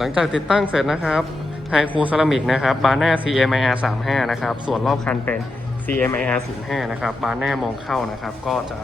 หลังจากติดตั้งเสร็จนะครับไฮคูเซรามิกนะครับบานแน่ CMIR 35นะครับ ส่วนรอบคันเป็น CMIR 05นะครับ บานแน่มองเข้านะครับ ก็จะ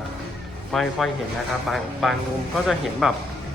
ไม่ค่อยเห็นนะครับ บางบางมุมก็จะเห็นแบบ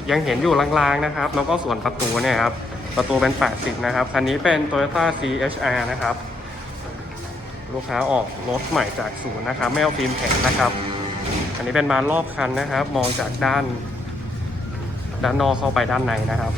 ยังเห็นอยู่ลางๆนะครับ แล้วก็ส่วนประตูเนี่ยครับ ประตูเป็น 80 นะครับ คันนี้เป็น Toyota CHR นะครับ ลูกค้าออกรถใหม่จากศูนย์นะครับ ไม่เอาฟิล์มแข็งนะครับ อันนี้เป็นบานรอบคันนะครับ มองจากด้าน ด้านนอกเข้าไปด้านในนะครับ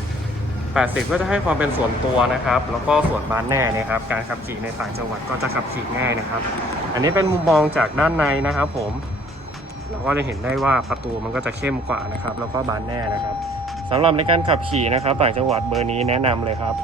80 ก็จะให้ความเป็นส่วนตัวนะครับ แล้วก็ส่วนบานแน่เนยครับ การขับขี่ในต่างจังหวัดก็จะขับขี่ง่ายนะครับ อันนี้เป็นมุมมองจากด้านในนะครับ ผม เราก็จะเห็นได้ว่าประตูมันก็จะเข้มกว่านะครับ แล้วก็บานแน่นะครับสำหรับในการขับขี่นะครับต่างจังหวัดเบอร์นี้แนะนำเลยครับ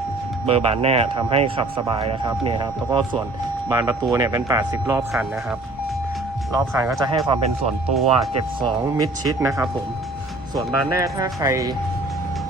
เบอร์บานแน่ทำให้ขับสบายนะครับเนี่ยครับ แล้วก็ส่วนบานประตูเนี่ยเป็น 80 รอบคันนะครับ รอบคันก็จะให้ความเป็นส่วนตัวเก็บของมิดชิดนะครับ ผม ส่วนบานแน่ถ้าใคร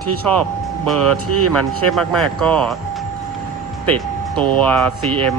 ที่ชอบ เบอร์ที่มันเข้มมากๆก็ติดตัว CM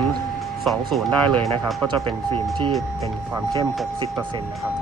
20 ได้เลยนะครับ ก็จะเป็นฟิล์มที่เป็นความเข้ม 60%นะครับ